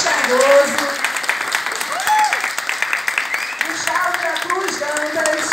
Cardoso, Gustavo da Cruz Dantas,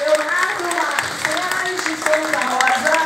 Leonardo Marcenas de Souza Rosa,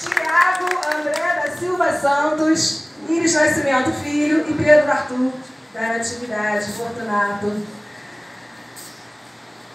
Tiago André da Silva Santos, Iris Nascimento Filho e Pedro Arthur da Natividade Fortunato.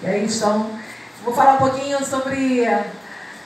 E aí estão. Vou falar um pouquinho sobre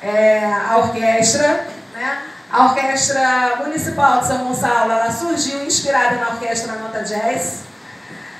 é, a orquestra. Né? A Orquestra Municipal de São Gonçalo ela surgiu inspirada na Orquestra Nota Jazz,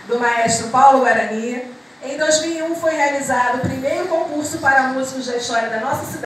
do maestro Paulo Guarani. Em 2001 foi realizado o primeiro concurso para músicos da história da nossa cidade.